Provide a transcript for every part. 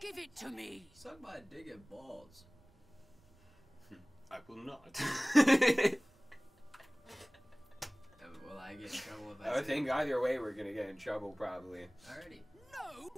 Give it to me. Suck my dick and balls. I will not. Uh, Will I get in trouble if I I say think either way we're gonna get in trouble probably. Alrighty. No.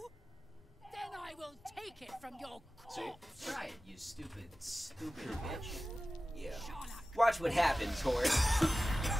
Then I will take it from your corpse. Try it, you stupid, stupid bitch. Yeah. Shut. Watch what happens, Horse.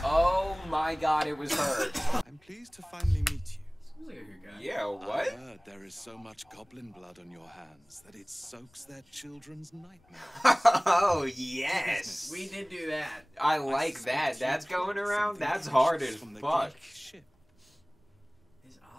oh my god, it was her. I'm pleased to finally meet you. Seems like a good guy. Yeah, I what? heard there is so much goblin blood on your hands that it soaks their children's nightmares. oh yes. We did do that. I like that. That's going around. That's hard as from fuck. Greek ship,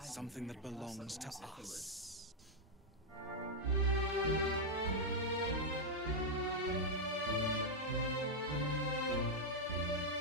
something that are weird. He belongs to like a syphilis. us.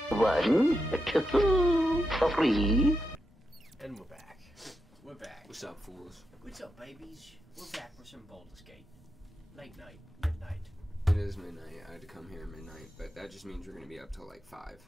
One, two, three. And we're. We're back. What's up, fools? What's up, babies? We're back with some Baldur's Gate. Late night, midnight. It is midnight. I had to come here at midnight, but that just means we're gonna be up till like five.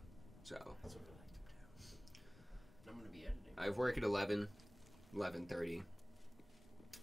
So That's what we like to do. I'm gonna be editing. I have work at 11, 11.30.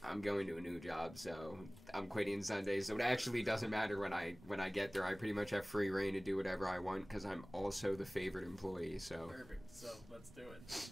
I'm going to a new job, so I'm quitting Sunday. So it actually doesn't matter when I when I get there. I pretty much have free reign to do whatever I want because I'm also the favorite employee. So Perfect. So let's do it.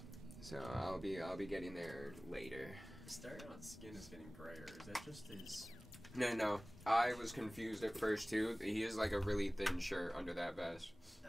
So I'll be I'll be getting there later. Starion's skin is getting grayer. Is that just his? No, no. I was confused at first too. He has like a really thin shirt under that vest. Oh,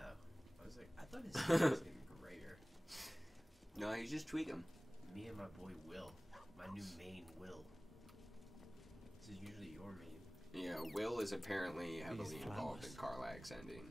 I was like, I thought his skin was getting grayer. No, he's just tweaking. Me and my boy Wyll, my new main Wyll. This is usually your main. Yeah, Wyll is apparently heavily involved in flowers. Karlach's ending.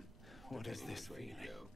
What is depending this which way you go.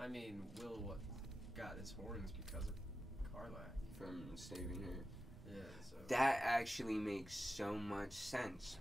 I mean, Wyll got his horns because of Karlach. From saving her. Yeah. So. That actually makes so much sense.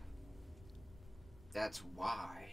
That's why.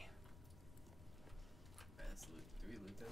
That's loot. Do we loot them?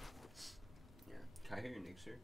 Yeah. Can I hear your Nixer?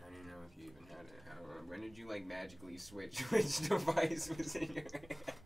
I don't know if you even had it. How, when did you like magically switch which device was in your hands?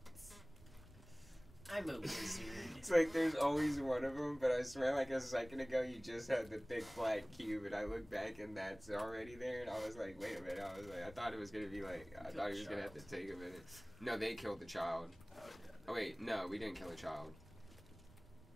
I'm a wizard. It's like there's always one of them, but I swear like a second ago you just had the thick black cube, and I look back and that's already there, and I was like, wait a minute. I was like, I thought it was gonna be like, I thought he was gonna have to take a minute. No, they killed the child. oh yeah. Oh wait, no, we didn't kill a child.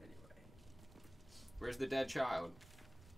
Anyway. Where's the dead child?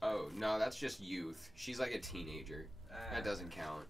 Oh no, that's just youth. She's like a teenager. Uh, That doesn't count.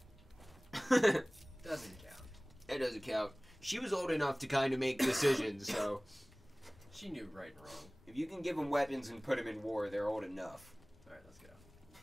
doesn't count. It doesn't count. She was old enough to kind of make decisions, so She knew right and wrong. if you can give them weapons and put them in war, they're old enough. All right, let's go.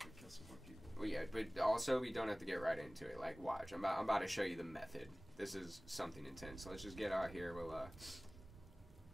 We kill some more people. Well, yeah, but also we don't have to get right into it. Like, watch, I'm about, I'm about to show you the method. This is something intense. Let's just get out here. We'll uh,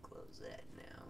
close that now.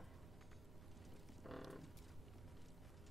Um,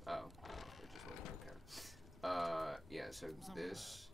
oh, it just wasn't okay. Uh, yeah. So this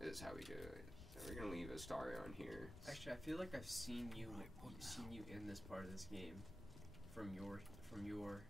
is how we do it. We're gonna leave Astarion here. Actually, I feel like I've seen you seen you in this part of this game from your from your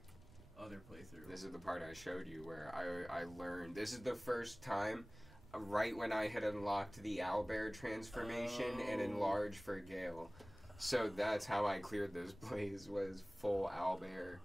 other playthrough. This is the part I showed you where I I learned. This is the first time, uh, right when I had unlocked the Owlbear transformation and Oh. enlarged for Gale. So that's how I cleared those plays was full Owlbear.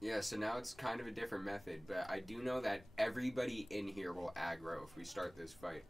Yeah, so now it's kind of a different method, but I do know that everybody in here will aggro if we start this fight.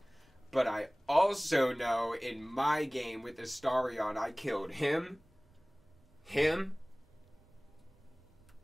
But I also know in my game with Astarion, I killed him, him,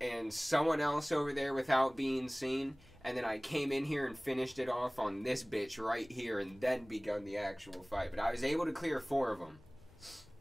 and someone else over there without being seen. And then I came in here and finished it off on this bitch right here and then begun the actual fight. But I was able to clear four of them.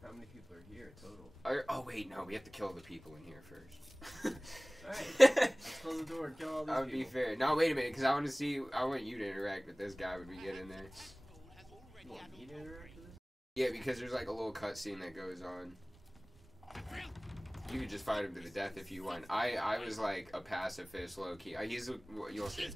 How many people are here total? Or- oh, wait, no, we have to kill the people in here first. Alright. Close the door and kill all these I would be fair. No, wait a minute, because I want to see. I want you to interact with this guy when we get in there. Yeah, because there's like a little cutscene that goes on. You could just fight him to the death if you want. I I was like a pacifist, low key. Uh, He's a, you'll see.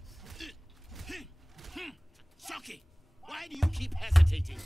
Shocky! Why do you keep hesitating?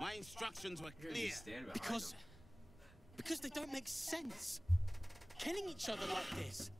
My instructions were clear. just stand behind Because, because they don't make sense. Killing each other like this,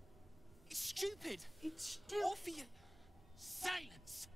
it's stupid. It's Orpheus, silence.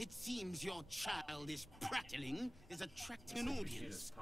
It seems your childish prattling is attracting an audience.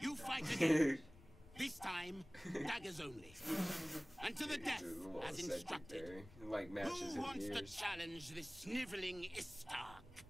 You fight again. this time, daggers only. And to the death, as instructed. Who wants to challenge this sniveling istik?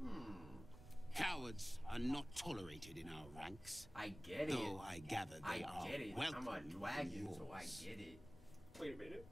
Hmm. Cowards are not tolerated in our ranks. I get it. Though I gather they I are get it. welcome. I'm a dragon, so I get it. Wait a minute.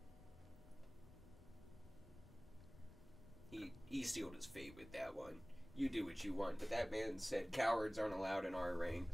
He he sealed his fate with that one. You do what you want, but that man said cowards aren't allowed in our rank.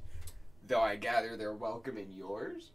Though I gather they're welcome in yours.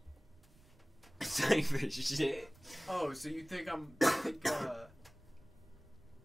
Type of shit. Oh, so you think I'm? You think, uh,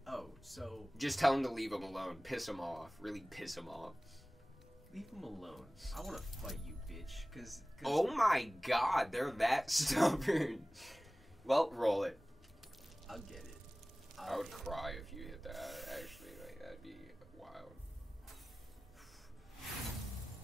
oh, so Just tell him to leave him alone. Piss him off. Really piss him off. leave him alone. I want to fight you, bitch. Cause. Oh my god, they're that stubborn. Well, roll it. I'll get it. I I'll would get it. cry if you hit that. Actually, like that'd be wild.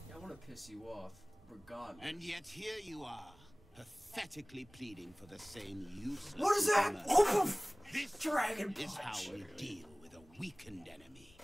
Yeah, I want to piss you off, regardless. And yet here you are, pathetically pleading for the same useless What is that? honor. Oh, This Dragon is how we deal with a weakened enemy.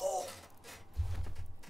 Oh.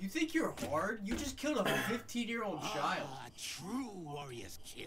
You think you're hard? You just killed a 15-year-old child. Ah, true warriors kill.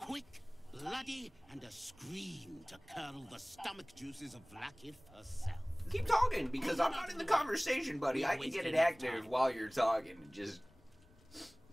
Quick, bloody, and a scream to curdle the stomach juices of Vlaakith herself. Keep talking because I'm not in the conversation, buddy. I can get it active while you're talking. Just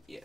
yeah,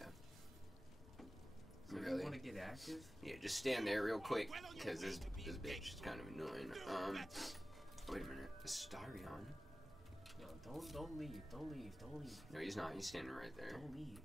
So you really. want to get active? yeah. Just stand there real quick because this this bitch is kind of annoying. Um, wait a minute, Astarion? No, don't don't leave. Don't leave. Don't leave. No, he's not. He's standing right there. Don't leave.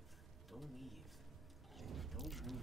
Don't leave. Don't move.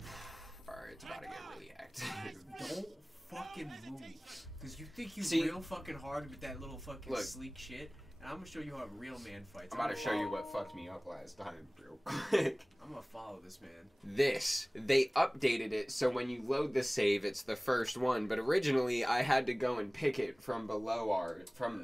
All right, it's about to get really active. Don't fucking move. Cause you think you See- real fucking hard with that little fucking Look. sleek shit, and I'm gonna show you how a real man fights. I'm about to show you what fucked me up last time, real quick. I'm gonna follow this man. this they updated it so when you load the save it's the first one but originally i had to go and pick it from below our from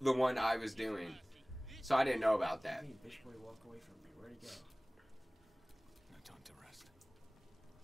the one i was doing so i didn't know about that Hey, bitch boy, walk away from me. Where'd he go? No time to rest.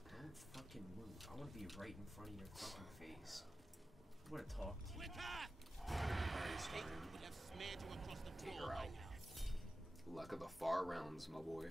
Don't fucking move. I wanna be right in front of your fucking face. I wanna talk to you. Would have smeared you across the Take floor her by out. now. luck of the far realms my boy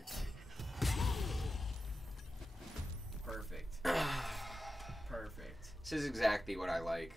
Perfect. Perfect. this is exactly what i like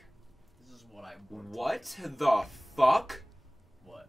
This is what I want. what the fuck What?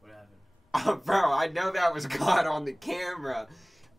What happened? oh, bro i know that was god on the camera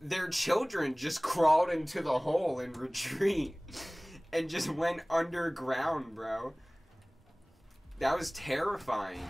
their children just crawled into the hole in retreat and just went underground, bro. That was terrifying.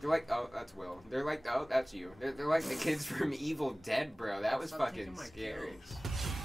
They're like, oh, that's Wyll. They're like, oh, that's you. They're, they're like the kids from Evil Dead, bro. That was Stop fucking scary. kills.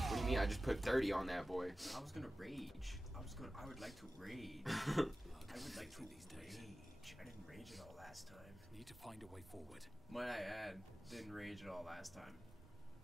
What do you mean? I just put 30 on that boy. I was gonna rage. I was gonna. I would like to rage. I would like to rage. I didn't rage at all last time. Need to find a way forward. Might I add, didn't rage at all last time.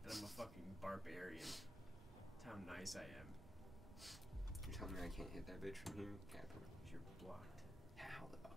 And I'm a fucking barbarian. That's how nice I am. You're telling me I can't hit that bitch from here? Captain? You're blocked How though? by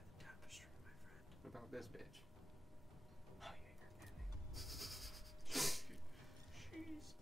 the tapestry, my friend. What about this bitch? Oh, yeah,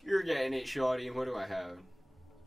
you're getting it. You're getting it. And what do I have?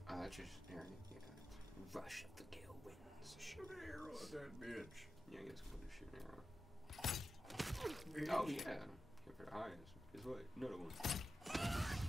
Oh, that's just there. Yeah. Rush of the gale winds. Shoot an arrow at that bitch. Yeah, I guess we'll just shoot an arrow. Oh yeah. Hit for the highest. Guess what? Another one.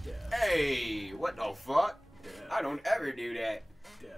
Death. Hey, what the fuck? Death. I don't ever do that. Death.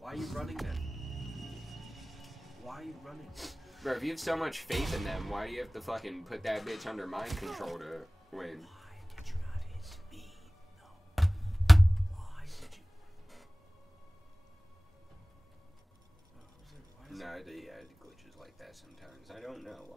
Why are you running then? Why are you running? Bro, if you have so much faith in them, why do you have to fucking put that bitch under mind control to win? Why did you not hit me? No. Why did you? Oh, don't know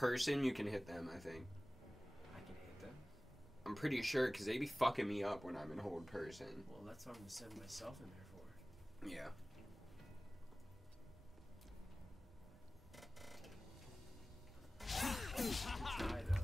person, you can hit them, I think. I can hit them. I'm pretty sure, because they be fucking me up when I'm in hold person. Well, that's what I'm gonna send myself in there for. Yeah.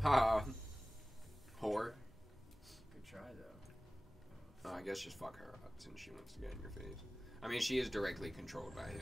Ha. Whore. Good try though. Oh, I guess just fuck her up since she wants to get in your face. I mean, she is directly controlled by him.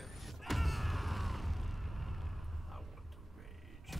I want to rage.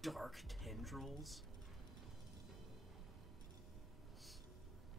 Dark tendrils?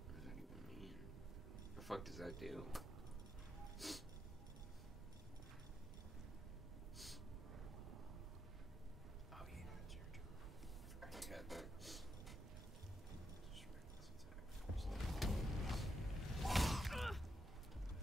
What does that even mean? The fuck does that do? Oh yeah, that's your turn. I already had that. Just reckless attack first.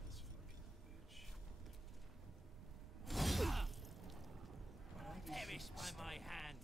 This fucking bitch. Why'd I get Perish by my hand.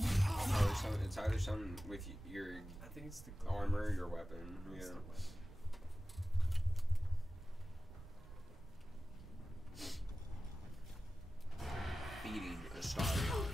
Oh, there's some, it's either something with your I think it's the armor, your weapon. It's Yeah. the weapon. Beating Astarion.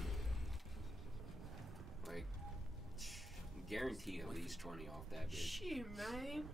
Like, guaranteed at least 20 off that bitch. Shit, man.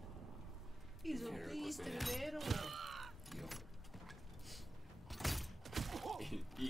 He's Yeah, a beast in the middle.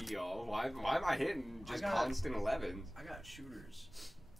Yo, why, why am I hitting just I got- constant 11s? I got shooters.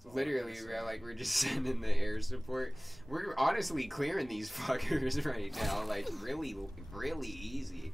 That's all I Literally, we're like we're just sending the air support. We're honestly clearing these fuckers right now, like really, really easy.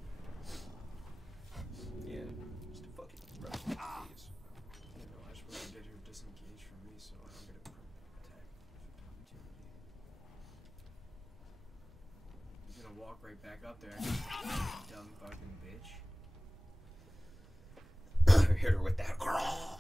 Yeah, just a fucking rush ah. these. You know, I just want to get her disengaged from me so I don't get a pr- attack opportunity. He's gonna walk right back up there. Dumb fucking bitch. hit her with that. Just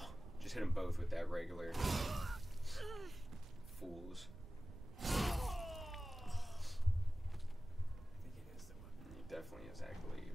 hit them both with that regular. Fools. I think it is the weapon. It definitely is, I believe.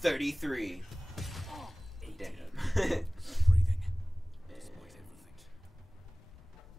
Thirty-three. Damn. Breathing. And Despite everything.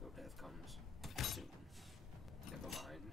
no death comes soon. Never mind.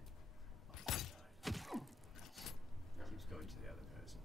I'm just going to the other person.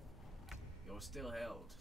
You're still held.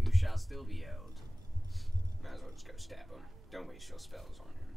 You shall still be held. Might as well just go stab him. Don't waste your spells on him.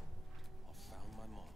I found my mark.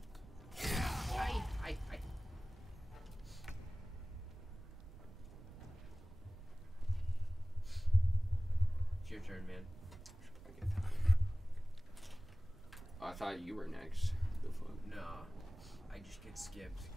Hi, hi, hi. It's your turn, man. I thought you were next. The fuck? No, I just get skipped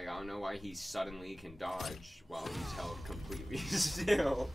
Like I don't know why he suddenly can dodge while he's held completely still.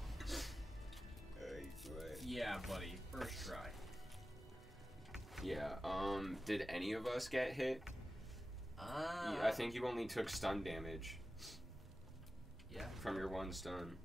Yeah, buddy. First try. Yeah. Um. Did any of us get hit? Ah. You- I think you only took stun damage Yeah. from your one stun.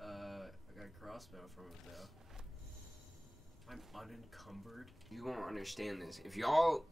Uh, I got a crossbow from it though. I'm unencumbered. You won't understand this. If y'all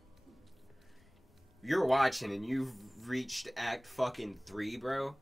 you're watching and you've reached act fucking three, bro.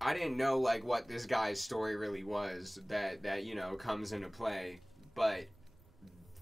I didn't know like what this guy's story really was that that you know comes into play, but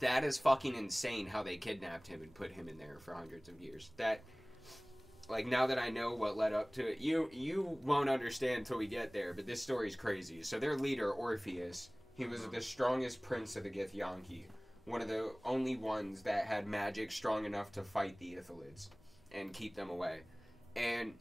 that is fucking insane how they kidnapped him and put him in there for hundreds of years. That like now that I know what led up to it, you you won't understand until we get there. But this story's crazy. So their leader Orpheus, he was mm-hmm. the strongest prince of the Githyanki, one of the only ones that had magic strong enough to fight the illithids and keep them away. And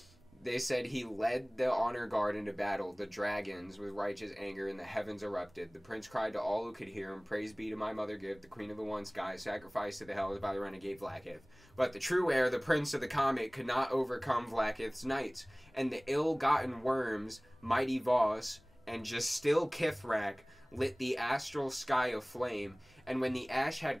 they said he led the honor guard into battle, the dragons, with righteous anger, and the heavens erupted. The prince cried to all who could hear him, Praise be to my mother Gith, the queen of the one sky, sacrificed to the hells by the renegade Vlaakith. But the true heir, the prince of the comet, could not overcome Vlaakith's knights, and the ill-gotten worms, mighty Voss, and just still Kithrak, lit the astral sky aflame, and when the ash had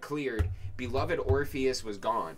cleared, beloved Orpheus was gone.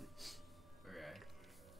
Okay.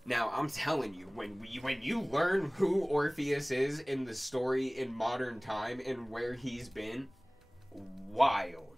Now I'm telling you, when we, when you learn who Orpheus is in the story in modern time and where he's been, wild,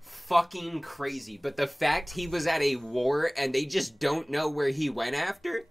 fucking crazy. But the fact he was at a war and they just don't know where he went after,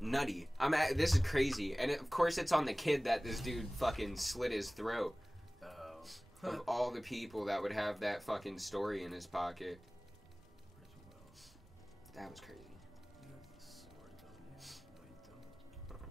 nutty. I'm at this is crazy, and it, of course it's on the kid that this dude fucking slit his throat of all the people that would have that fucking story in his pocket. That was crazy.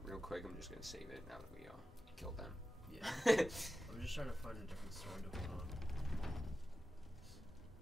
Real quick, I'm just gonna save it now that we all killed them. Yeah. I'm just trying to find a different sword to put on.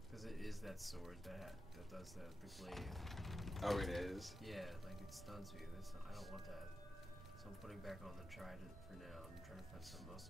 Because it is that sword that that does that, the glaive. Oh, it is? Yeah, like it stuns me. This I don't want that. So I'm putting back on the trident for now. I'm trying to find something else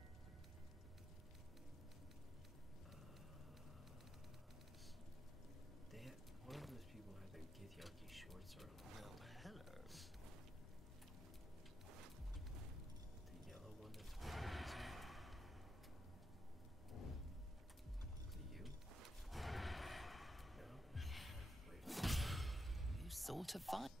to find.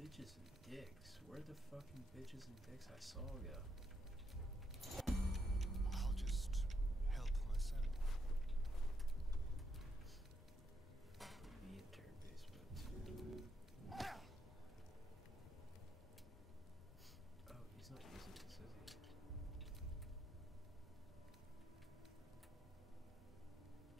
Bitches and dicks. Where the fucking bitches and dicks I saw go?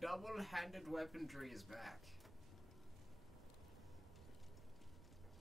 double-handed weaponry is back.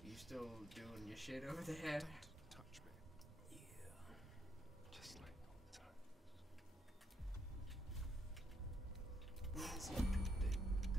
You still doing your shit over there? Don't touch me. Yeah. Just like all the time. the,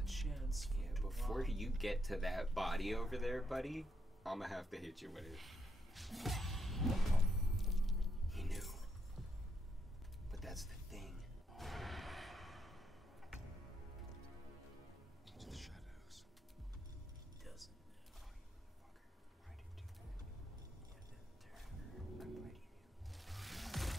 the chance for yeah, before you get to that body over there, buddy, I'ma have to hit you with it.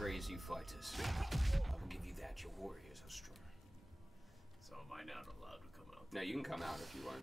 Crazy fighters. I will give you that. Your warriors are strong. So am I not allowed to come out? No, you can come out if you want.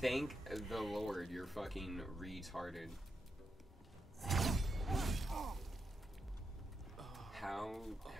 Thank the Lord you're fucking retarded. How?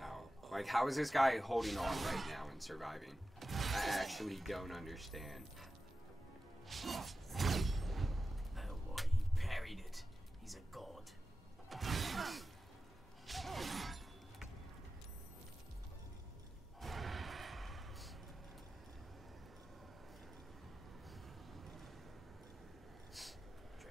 How? Like, how is this guy holding on right now and surviving? I actually don't understand.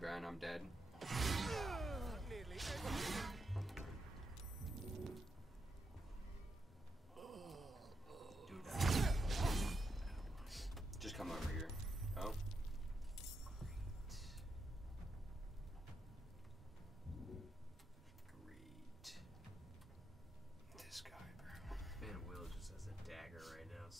Brian, I'm dead.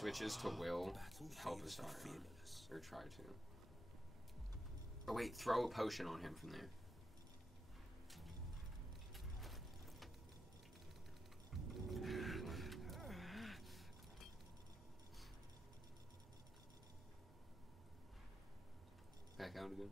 Switches to Wyll, help us or try to. Oh wait, throw a potion on him from there. Back out again.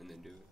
And then do it.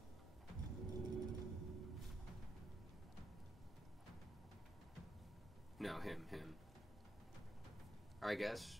I guess.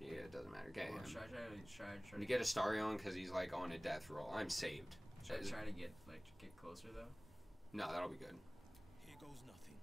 Yeah, it doesn't matter. Get Well, him. should I try to try, try To to get Astarion because he's like on a death roll. I'm saved. should I try to get like get closer though? No, that'll be good. Here goes nothing.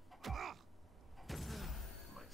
Might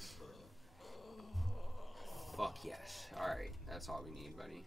Fuck yes. Alright, that's all we need, buddy.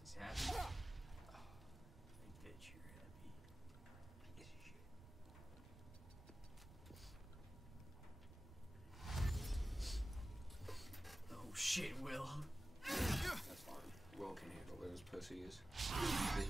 He's happy. I bet you're happy. Oh shit, Wyll. That's fine. Wyll can handle those pussies.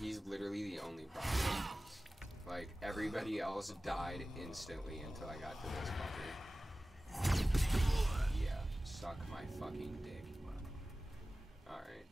He's literally the only problem. Like, else died instantly until I got to this fucker. Yeah, suck my fucking dick. Alright.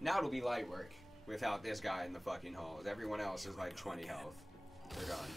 Now it'll be light work without this guy in the fucking halls. Everyone else is like 20 health. They're done.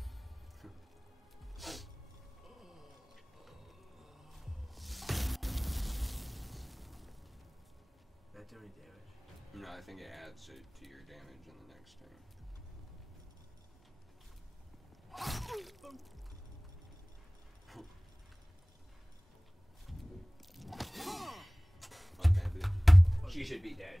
That bitch. She should be dead.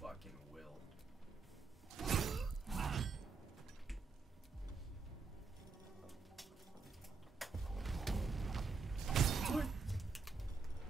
Fucking Wyll.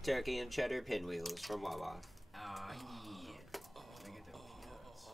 Turkey and cheddar pinwheels from Wawa. Ah, yeah. I get them peanuts.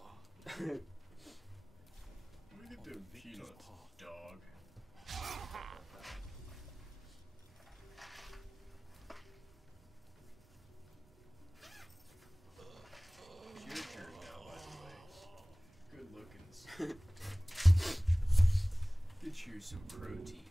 I get them peanuts, dog. It's your turn now, by the way. Good lookings. Get you some protein,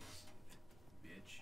bitch.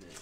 now.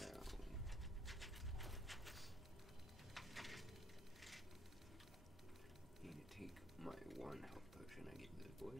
Need to take my one health potion I gave this boy.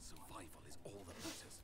Survival is all that matters.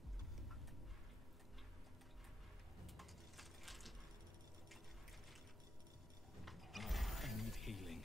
I need healing.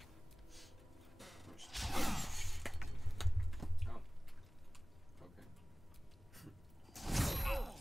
Oh.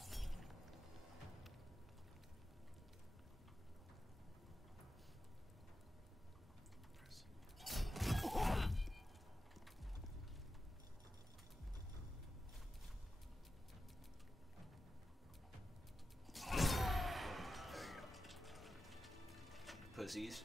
Okay. Pussies.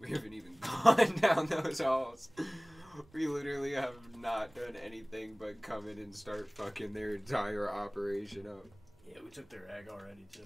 We haven't even gone down those halls. We literally have not done anything but come in and start fucking their entire operation up. Yeah, we took their egg already too.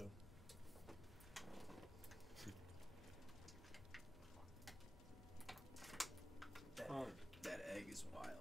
That, Oh. that egg is wild.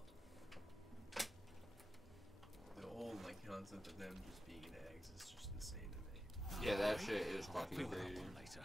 The whole like concept of them just being eggs is just insane to me. Yeah, that shit is fucking crazy. one later.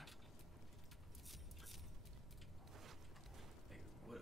What?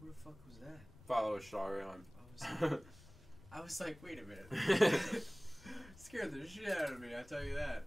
Who the fuck was that? Follow Starion. I was, I was like, wait a minute. Scared the shit out of me. I tell you that.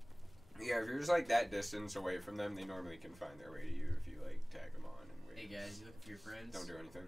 Yeah, if you're just like that distance away from them, they normally can find their way to you if you like tag them on and wait. Hey guys, you looking for your friends? Don't do anything.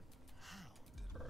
Bro.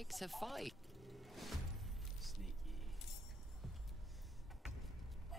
Picks a fight. Sneaky.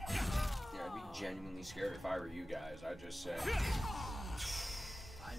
Yeah, I'd be genuinely scared if I were you guys. I'd just say.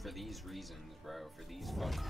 For these reasons, bro. For these fucking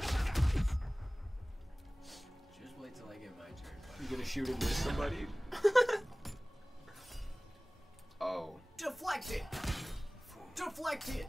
reasons. Just wait till I get my turn. You gonna shoot and miss somebody? oh. Deflect it! Deflect it!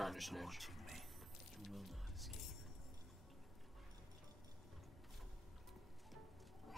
Not. He's snitch. You will not escape.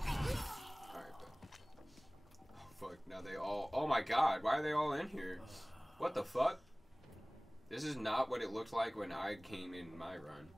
Alright. Oh, fuck. Now they all. Oh my god, why are they all in here? What the fuck? This is not what it looked like when I came in my run.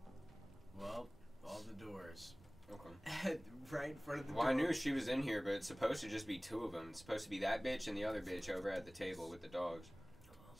Well, all the doors. Okay. right in front of the Well, door. I knew she was in here, but it's supposed to just be two of them. It's supposed to be that bitch and the other bitch over at the table with the dogs. Well,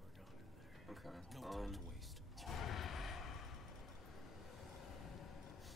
we're going in there. Okay. No Um, time to waste.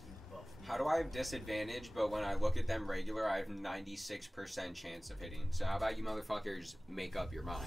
You buff me. how do I have disadvantage, but when I look at them regular, I have 96% chance of hitting? So how about you motherfuckers make up your mind?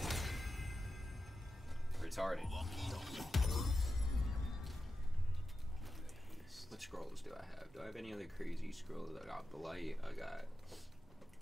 Retarded. What scrolls do I have? Do I have any other crazy scrolls? I got Blight. I got.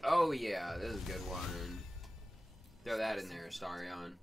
Oh yeah, this is a good one. Throw that in there, Starion.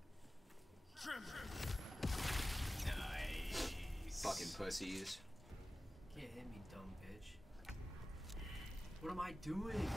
Fucking pussies. Can't hit me, dumb bitch. What am I doing?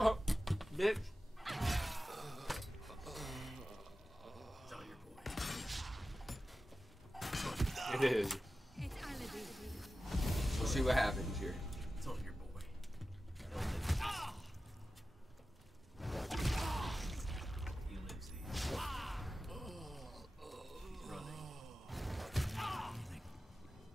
Oh, bitch. It's on your. It is. We'll see what happens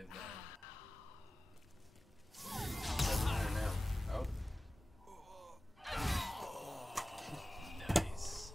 live that. Now. Oh. Nice.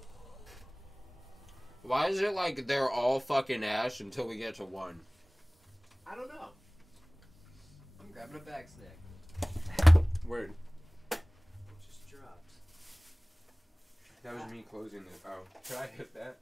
Why is it like they're all fucking ash until we get to one? I don't know. I'm grabbing a bag snack. Word. It just dropped. That was me closing it. Oh. Can I hit that?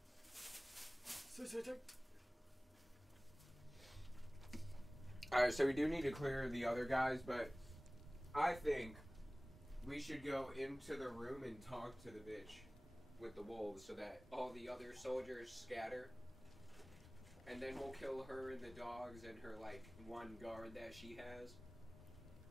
Alright, so we do need to clear the other guys, but I think we should go into the room and talk to the bitch with the wolves so that all the other soldiers scatter. And then we'll kill her and the dogs and her, like, one guard that she has.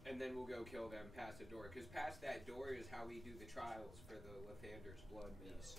And then we'll go kill them past the door. Because past that door is how we do the trials for the Lathander's blood mace.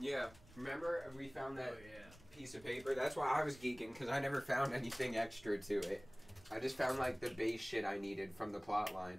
Yeah. Remember we found that Oh yeah. Piece of paper. That's why I was geeking because I never found anything extra to it. I just found like the base shit I needed from the plot line.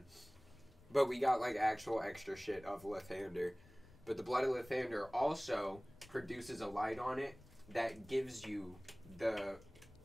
But we got like actual extra shit of Lathander. But the blood of Lathander also produces a light on it that gives you the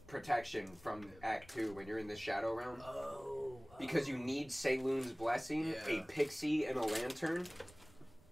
protection from Act Two when you're in the Shadow Realm. Oh. Because you oh. need Selûne's blessing, a pixie, and a lantern,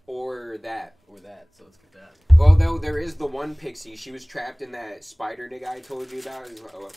or that. Or that. So let's get that. Although there is the one pixie, she was trapped in that spider guy I told you about. Oh,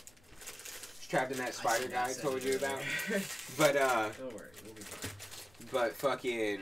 she's trapped in that spider guy I told you about. But uh, Don't worry, we'll be fine. but fucking.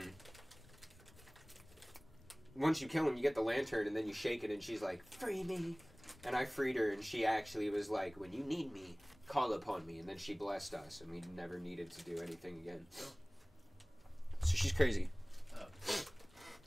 Once you kill him, you get the lantern, and then you shake it, and she's like, "Free me!" And I freed her, and she actually was like, "When you need me, call upon me." And then she blessed us, and we never needed to do anything again. So she's crazy.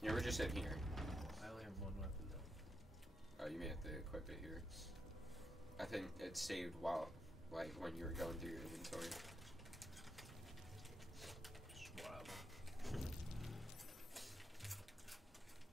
Yeah, we're just in here. I only have one weapon though. Oh, you may have to equip it here. I think it saved while, like, when you were going through your inventory. Just wild.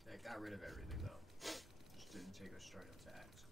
That got rid of everything though. Just didn't take a straight attacks.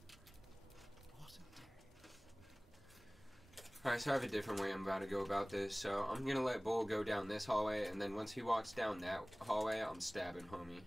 Alright, so I have a different way I'm about to go about this. So I'm gonna let Bull go down this hallway, and then once he walks down that hallway, I'm stabbing homie.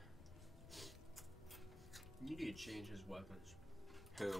You need to change his weapons. Who?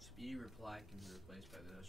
Speedy reply can be replaced by this.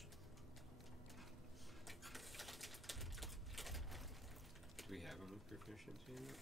Do we have him with proficiency? in it?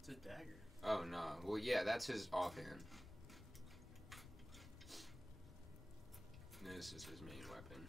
It's a dagger. Oh no. Well, yeah, that's his offhand. This is his main weapon.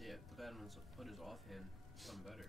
Yeah, put that on his, put his offhand something better.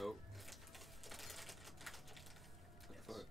Oh. Yes. Fuck.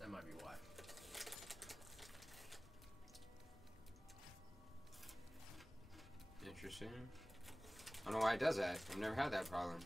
That might be why. Interesting. I don't know why it does that. I've never had that problem.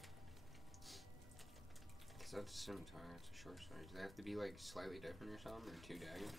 Is that a scimitar? It's a short sword. Does that have to be like slightly different or something, or two daggers?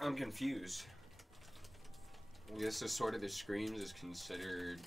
I'm confused. I guess the sword of the screams is considered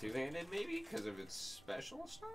two-handed, maybe because of its special stuff.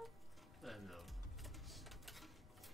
I don't know.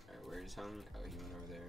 Alright, where's Hung? Oh, he went over there.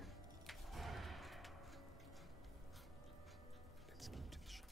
Let's go to the shop.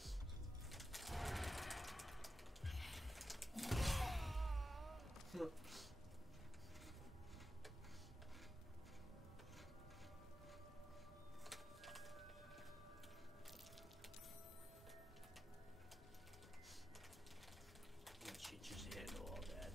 Yeah, she just handle all that.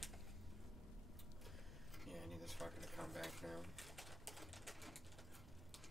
Yeah, I need this fucker to come back now.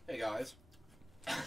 Hey guys. oh,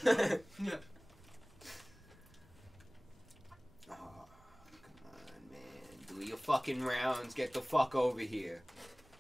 come on, man. Do your fucking rounds. Get the fuck over here.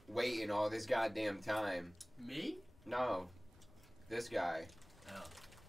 Waiting all this goddamn time. Me? No. This guy. Oh.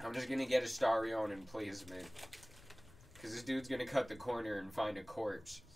I'm just gonna get Astarion in placement. Cause this dude's gonna cut the corner and find a corpse.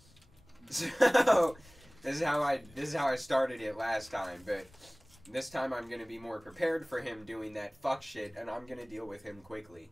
So this is how I this is how I started it last time, but this time I'm gonna be more prepared for him doing that fuck shit and I'm gonna deal with him quickly.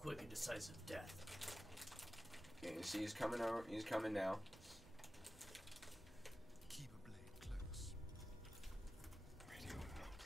Quick and decisive death. You see he's coming out he's coming now. Keep a blade close. Radio out.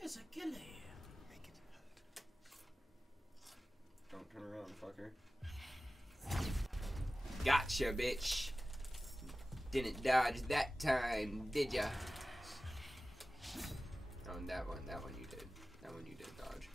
There's a gilly. Make it hurt. Don't turn around, fucker. Gotcha, bitch. Didn't dodge that time, did ya? Oh, and that one, that one you did. That one you did dodge.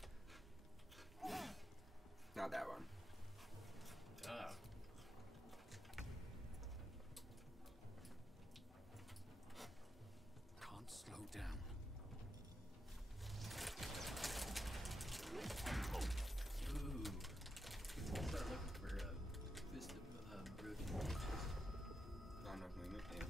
Not that one. Ah. Can't slow down. Ooh. Start looking for uh, fist of uh, broken Not enough movement, yeah.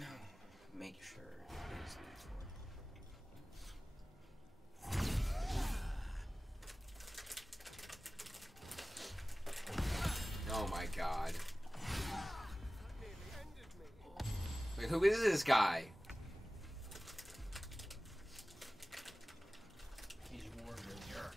No. Make sure it is neutral. Oh my god. Wait, who is this guy? He's warrior.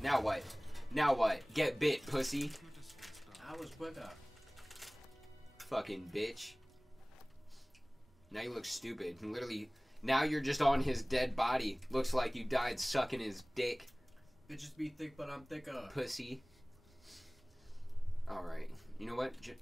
Now what? Now what? Get bit, pussy. I was quicker. Uh, Fucking bitch. Now you look stupid. Literally, now you're just on his dead body. Looks like you died sucking his dick, Bitches be thick, but I'm thicker. pussy. Alright. You know what? J-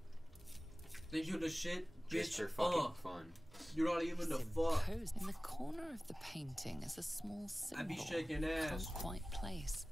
Think you the shit? just Bitch, for fucking uh, fun. you're not even the fuck. In the corner of the painting is a small symbol. I be shaking Can't quite place.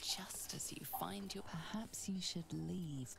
Just as you find your, perhaps you should leave.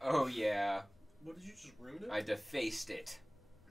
Oh yeah. What did you just ruin it? I defaced it.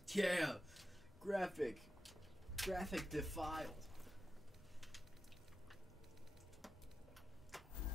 Yeah. Graphic. Graphic defile.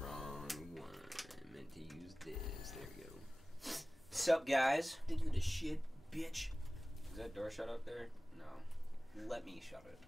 Wrong one. I meant to use this. There we go. What's up, guys? Did you the shit, bitch? Is that door shut up there? No. Let me shut it.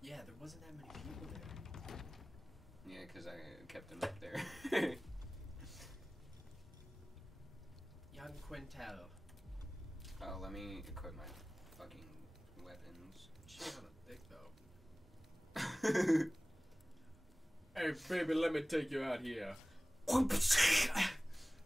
Yeah, there wasn't that many people there. Yeah, because I kept him up there. Young Quintel. oh, let me equip my fucking weapons. She's on a thick though. Hey, baby, let me take you out here.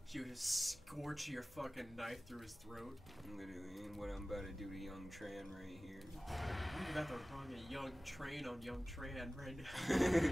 she would just scorch your fucking knife through his throat. Literally, what I'm about to do to young Tran right here. You got the wrong young train on young Tran right now.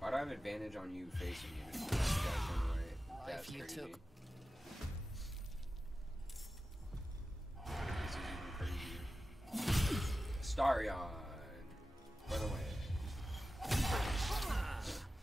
Why do I have advantage on you facing me? This is right. That's Life you crazy. took. This is even crazy. Starion. By the way.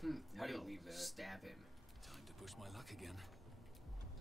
Hmm, How do you leave that? Stab him. Time to push my luck again.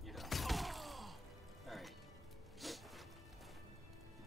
You know. Alright.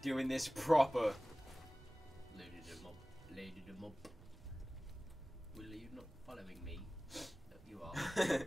Doing this proper. Loaded him up. Loaded him up. Will you not following me? No, you are.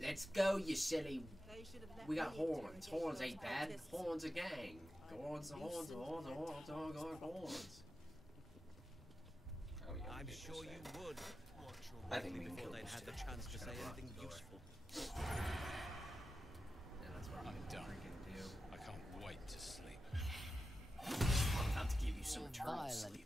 Let's go, you silly. We got horns. Horns ain't bad. Horns a gang. Horns, horns, horns, horns, horns, horns, horns. Oh, yeah, I'm sure just you that. would. I think we before they'd this had the chance to say anything useful. And that's what I'm, I'm done. do. I can't wait to sleep. I'm about to give you some You're eternal sleep.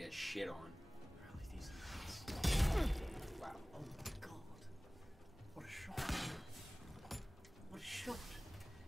Get shit on. Wow. Oh my god. What a shot. What a shot.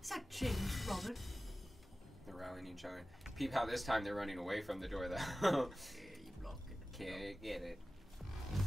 Is that James Robert? They're rallying each other. Peep how this time they're running away from the door though. Yeah, you block it. Can't get it.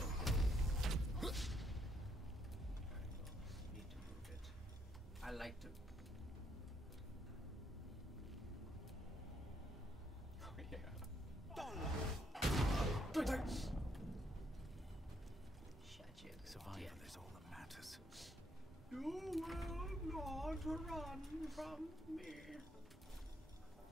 Alright, well, need to move it. I like to.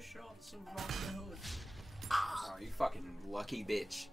The shots of Robin Hood. oh, you fucking lucky bitch.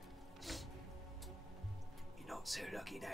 You're not so lucky now.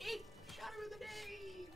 Eek! Shot her with an egg!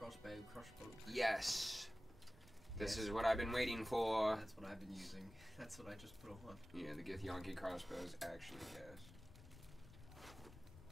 Crossbow, crossbow. Yes. This Yes. is what I've been waiting for. That's what I've been using. That's what I just put on. Yeah, the Githyanki crossbow is actually gas.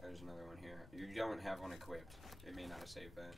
There's another one here. You don't have one equipped. It may not have saved that.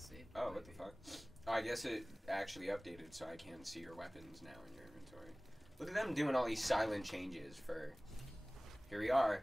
No, it's it. Oh, what the fuck? Oh, I guess it actually updated so I can see your weapons now in your inventory. Look at them doing all these silent changes for. Here we are.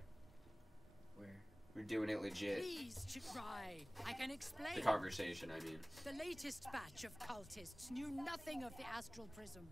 Where? We're doing it legit. Please, Chitrai, I can explain. The conversation, I mean. The latest batch of cultists knew nothing of the astral prism.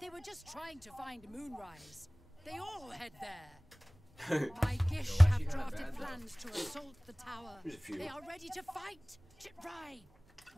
They were just trying to find Moonrise. They all head there. My Gish have drafted bad, though. plans to assault the tower. A few. They are ready to fight. Chitrai,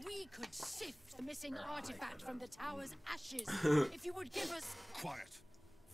we could sift the missing artifact from the tower's ashes if you would give us. Quiet.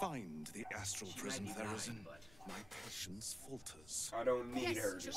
Find the astral She prism, might be lying, Therazin. but My patience falters. I don't need Yes, her to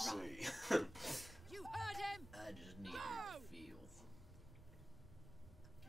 you're. You heard him. I just need No! her to feel.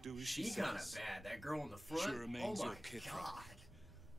Do as She she kinda bad. That girl in the front. remains oh your my kid god.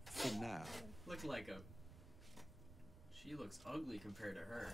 For now. Look like a. She looks ugly compared to her.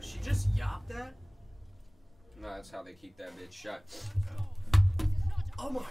She just yop that? No, that's how they keep that bitch shut. This is not Oh my!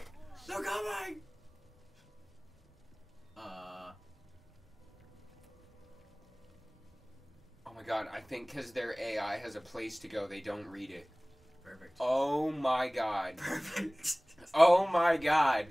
They're coming! Uh. Oh my god, I think because their AI has a place to go, they don't read it. Perfect. Oh my god. Perfect. Oh my god.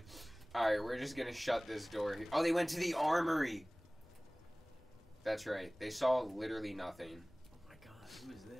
Alright, we're just gonna shut this door. here. Oh, they went to the armory. That's right. They saw literally nothing. Oh my god, who is this?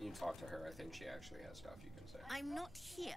You talk to her. I think she actually has stuff you can say. I'm not here.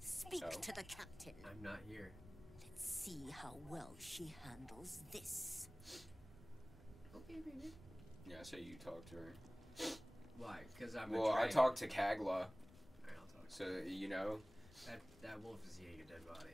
Speak So? to the captain. I'm not here. Let's see how well she handles this. Okay, baby. Yeah, so you talk to her. Why? Because I'm Well, I betraying- talked to Kagla, Alright, I'll talk. so you know. That, that wolf is eating a dead body.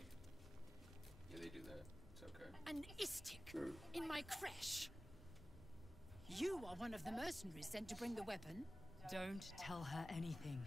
Yeah, they do that. It's okay. An istik in my crash. You are one of the mercenaries sent to bring the weapon. Don't tell her anything.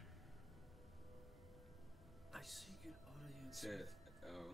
I seek an audience. That's. Oh.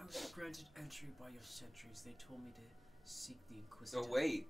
I was granted entry by your sentries. They told me to seek the Inquisitor. Oh wait.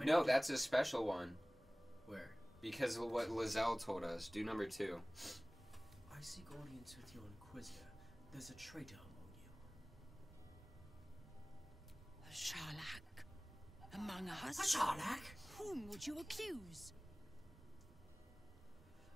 I No, that's a special one. Where? Because of what Lae'zel told us. Do number two. I seek audience with your Inquisitor. There's a traitor among you. A Sharlak. Among us. A Sharlak? Whom would you accuse?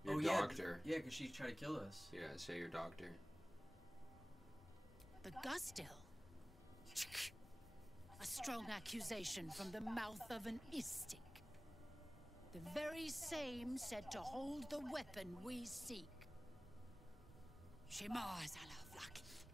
Your oh, yeah. doctor. Yeah, because she tried to kill us. Yeah, say your doctor. The Ghustil. A strong accusation from the mouth of an istik. The very same said to hold the weapon we seek. Shema Zalavlakith.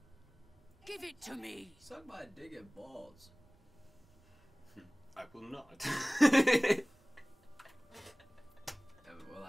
Give it to me. Suck my dick and balls. I will not.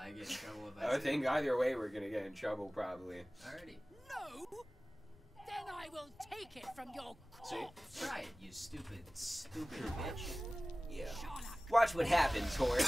Will I get in trouble if I I say think either way we're gonna get in trouble probably. Alrighty. No! Then I will take it from your See? corpse. Try it, you stupid, stupid bitch. Yeah. Watch what happens, Tori.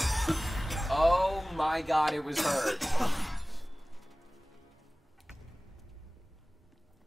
oh my god, it was her.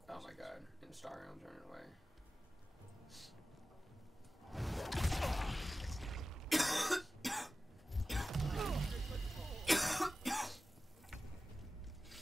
Oh my god. And Star Realm's running away.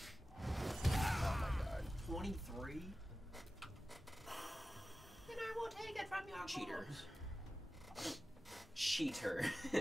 Oh my god. 23? Then I will take it from your Cheater. Cheater.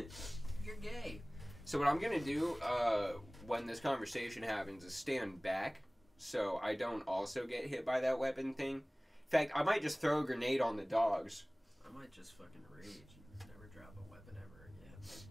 You're gay. So what I'm gonna do uh, when this conversation happens is stand back, so I don't also get hit by that weapon thing. In fact, I might just throw a grenade on the dogs. I might just fucking rage and never drop a weapon ever again.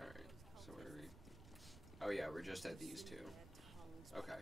All right. So where are we? Oh yeah, we're just at these two. Okay.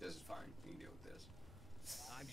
This is fine. We can deal with this. I'm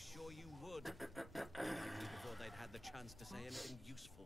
sure you would. Likely before they'd had the chance to say anything useful.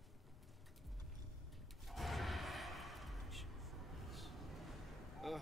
Ugh.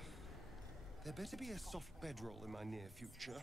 There better be a soft bedroll in my near future.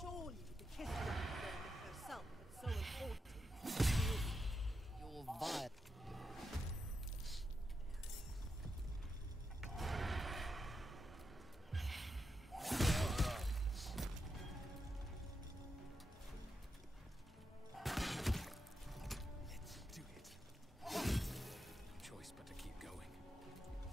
Surely the kiss herself is so important. You're vile.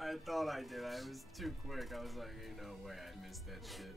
I thought I did. I was too quick. I was like, ain't no way I missed that shit.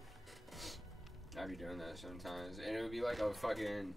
I'd be doing that sometimes, and it would be like a fucking,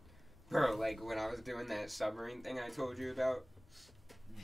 bro. Like when I was doing that submarine thing I told you about.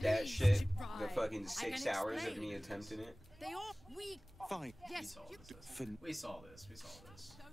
That Please, shit. right. The fucking six can hours of me attempting it. They all. We. Fine. We Yes, saw this. For We saw this. We saw this. Those yeah,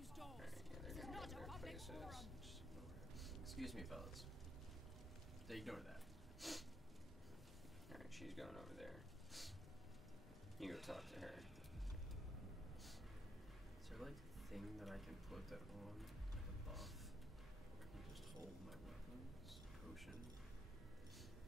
they're gonna Not go a their public places. forum. Excuse me, fellas. They ignore that. Alright, she's going over there. You go talk to her. Is there like a thing that I can put that on like a buff? Where I can just hold my weapons? Potion?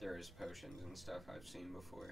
There is potions and stuff I've seen before.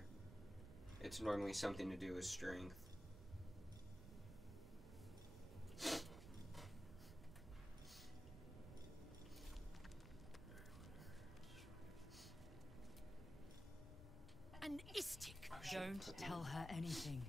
It's normally something to do with strength. An istik. Don't tell her anything.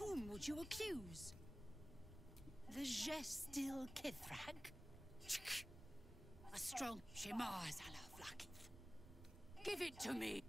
Whom would you accuse? The Ghustil Kithrak? A strong Shema Zalavlakith. Give it to me.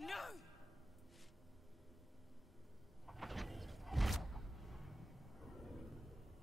No. No!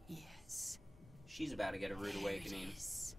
Yes. She's about to get a rude awakening. is.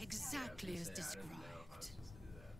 Exactly as gonna say, I didn't know I was described. supposed to do that.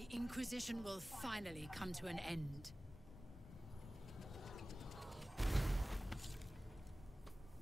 The Inquisition will finally come to an end.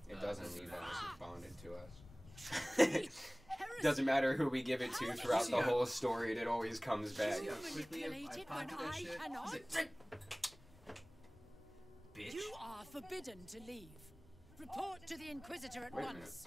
It doesn't this leave unless it's bonded to us. Doesn't matter who we give it to throughout the whole story, it always comes back. See how quickly I, I Manipulate it pondered when that I shit? cannot? He's like, Bitch. You are forbidden to leave. Report to the Inquisitor at Wait a minute. once.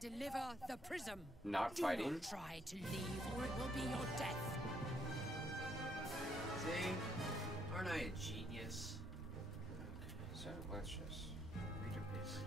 Deliver the prism. Not Do fighting? not try to leave, or it will be your death. See? Aren't I a genius? So let's just Read your papers.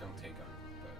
don't take them. But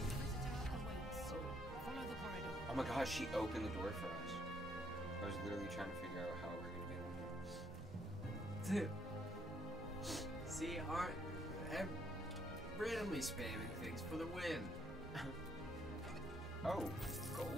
Inquisitor awaits. Follow the corridor. oh my gosh, she opened the door for us. I was literally trying to figure out how we're gonna get in here. See, aren't randomly spamming things for the win. Oh, gold.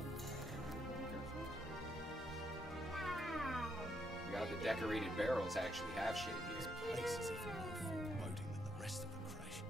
We got the decorated barrels actually have shit here. Place is even more foreboding than the rest of the crash.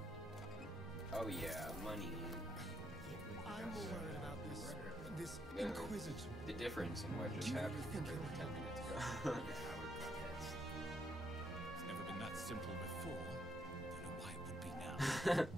Oh yeah, money. I'm more worried about this. This The- Inquisitor. The difference in what just happened think compared ten minutes ago. It's never been that simple before. Don't know why it would be now.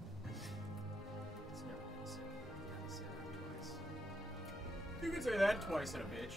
You can say that twice in a bitch.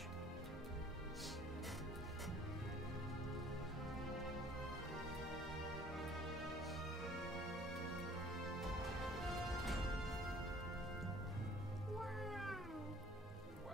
wow. Wow.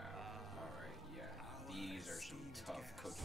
Alright, yeah. These are some tough cookies.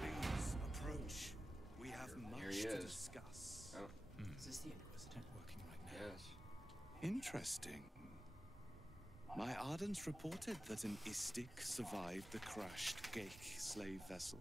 Please approach. We have much to discuss. Oh, hmm. Is this the Inquisitor? Working right now. yes. Interesting. My Ardents reported that an Istik survived the crashed ghaik slave vessel.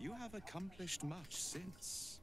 You have accomplished much since.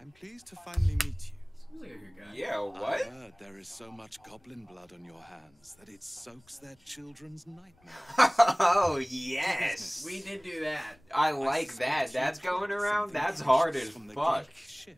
I'm pleased to finally meet you. Seems like a good guy. Yeah, I heard there is so much goblin blood on your hands that it soaks their children's nightmares. oh yes. We did do that. I like that. That's going around. That's hard as the fuck. Ship.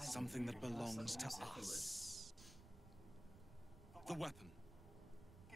Something that belongs to That's like Nicholas. us. The weapon.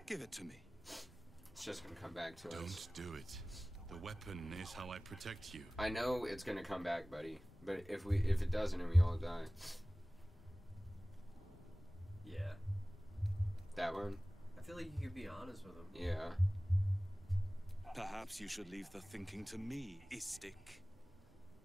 Give it to me. It's just gonna come back to us. Don't do it. The weapon is how I protect you. I know it's gonna come back, buddy. But if we if it doesn't and we all die. Yeah. That one? I feel like you could be honest with him. Yeah. Perhaps you should leave the thinking to me, Istik.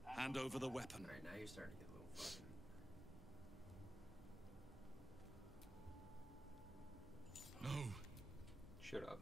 Hand over the weapon. Alright, now you're starting to get a little fucking. No. Shut up.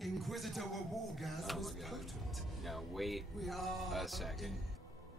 Inquisitor W'wargaz Oh was God. potent. Now wait We are a second.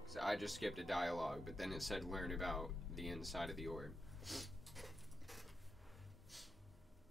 So I just skipped a dialogue, but then it said learn about the inside of the orb.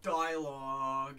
Dialogue.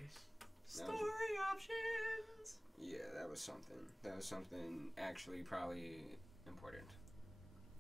That was- Story options. Yeah, that was something. That was something actually probably important.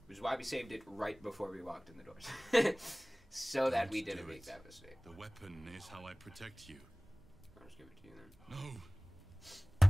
Which is why we saved it right before we walked in the doors. so that Don't we do didn't make that mistake. The weapon is how I protect you. I'll just give it to you then. No.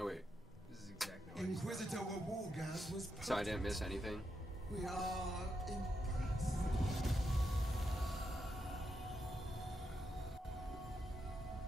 Oh wait, This is exactly what Inquisitor W'wargaz was potent. so I didn't miss anything? We are impressed.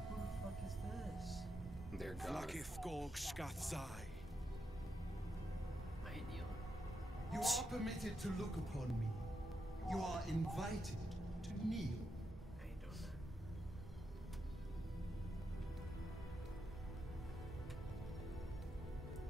Who the fuck is this? They're gone. You are permitted to look upon me. You are invited to kneel. I ain't doing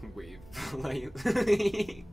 that. Wave lightly.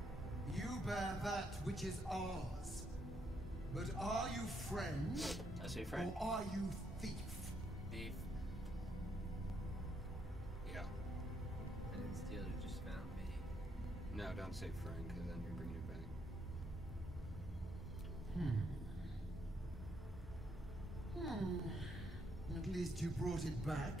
least you brought it back.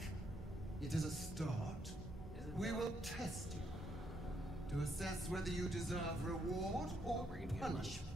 It is a start. Is it? We will test you to assess whether you deserve reward or We're gonna get money. punishment.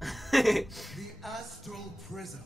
the astral prism.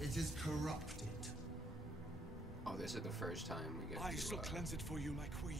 It is corrupted. Oh, this is the first time we get I to. shall uh, cleanse it for you, my queen.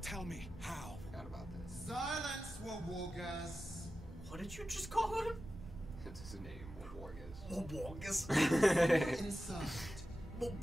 Tell me how. Forgot about this. Silence, W'wargaz. What did you just call him? That's his name, Wargus. Woborgus. Inside,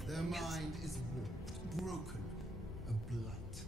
their mind is warped, broken, a blunt.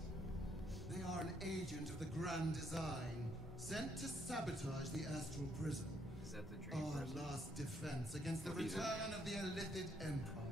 They are an agent of the Grand Design, sent to sabotage the astral prism. Is that the dream Our person? last defense against the return of the Illithid Empire.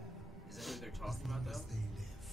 Is that who they're talking about As though? they live,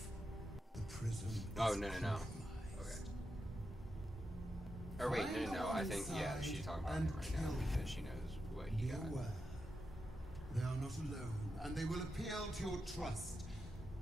the prism. Oh is no no no. compromised. Okay. Or wait, no no no. I think yeah, she's talking about him right now because she knows what he Be got. They are not alone, and they will appeal to your trust.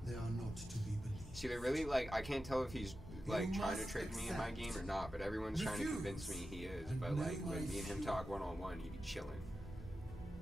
They are not to be believed. See, they're really like I can't tell if he's like You trying to trick me in my game or not, but everyone's trying to convince me he is. and But like when me and him talk one on one, he'd be chilling.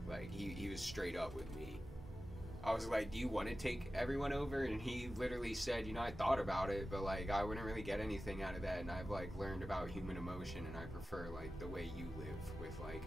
Like he he was straight up with me. I was like, "Do you want to take everyone over?" And he literally said, "You know, I thought about it, but like I wouldn't really get anything out of that." And I've like learned about human emotion, and I prefer like the way you live with like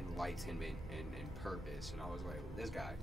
enlightenment and, and purpose. And I was like, "This guy."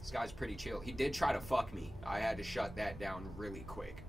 This guy's pretty chill. He did try to fuck me. I had to shut that down really quick.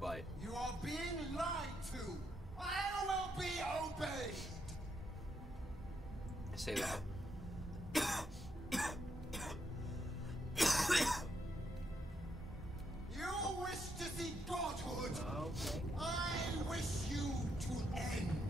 But You are being lied to. I will be obeyed. I say that. You wish to see godhood. Okay. I wish you to end.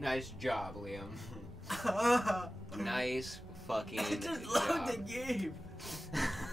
Nice job, Liam. nice fucking I just love the game.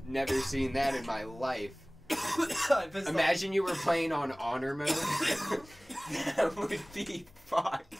Never seen that in my life. I pissed off. Imagine you were playing on honor mode. that would be fucked.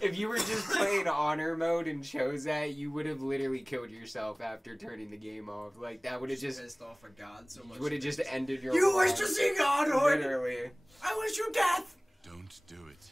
If you were just playing honor mode and chose that, you would have literally killed yourself after turning the game off. Like that would have just pissed off a god so much. would have just ended your. You wish to see Godhood. Literally. I wish you death. Don't do it.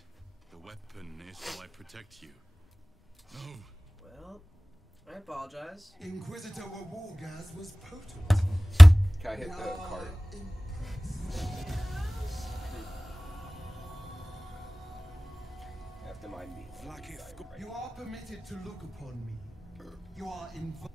The weapon is how I protect you. No. Well, I apologize. Inquisitor Wargas was potent. Can I hit the We are cart? impressed. Have to mind me. Vlaakith, go- You are permitted to look upon me. You are invited.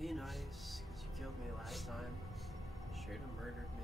Be nice, because you killed me last time. Straight up murdered me.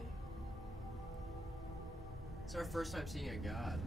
It's our first time seeing a god.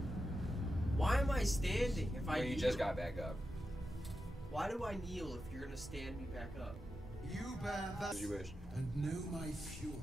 Why am I standing if I Well, you kneel? just got back up. Why do I kneel if you're gonna stand me back up? You bear that As you wish. and know my fury.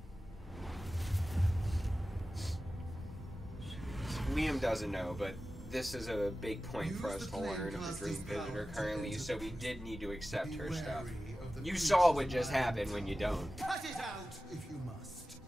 Liam doesn't know, but this is a big point for us to learn of the Dream power Visitor currently, so we did need to accept her stuff. wary of the You saw what just happened when you don't. Cut it out if you must.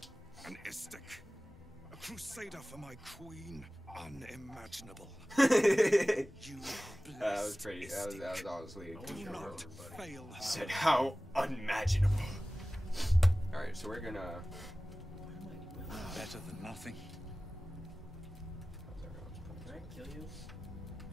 An Istik. A crusader for my queen. Unimaginable. that You are was pretty. That was, that was Istik. honestly a Do good not joke. fail her. Said how unimaginable. Alright, so we're gonna. Better than nothing. How's everyone's? Can I kill you?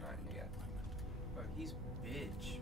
Not yet. got. Bro, he's bitch.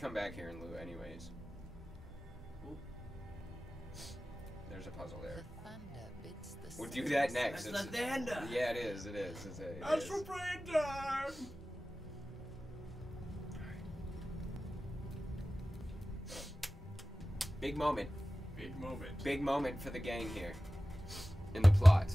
Come back here and loot anyways. Ooh. There's a puzzle there. The thunder the We'll do that next. That's It's- the thunder. Yeah, it is. It is. It's a, it That's is. for brain time. Big moment. Big moment. Big moment for the gang here. In the plot.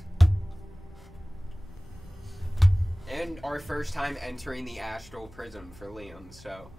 And our first time entering the astral prism for Liam, so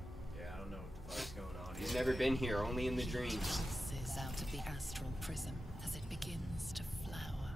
Yeah, I don't know what the fuck's going on. he's never been here, only in the dreams. pulses out of the astral prism as it begins to flower.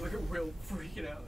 Look at Wyll freaking out.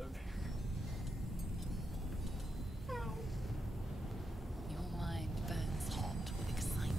Your mind burns hot with excitement.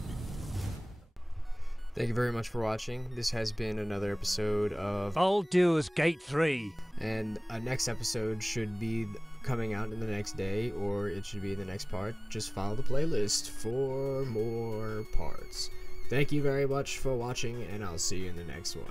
Thank you very much for watching. This has been another episode of Baldur's Gate 3. and a next episode should be coming out in the next day or it should be in the next part, just follow the playlist for more parts. Thank you very much for watching, and I'll see you in the next one.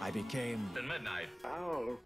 I became... The Midnight oh.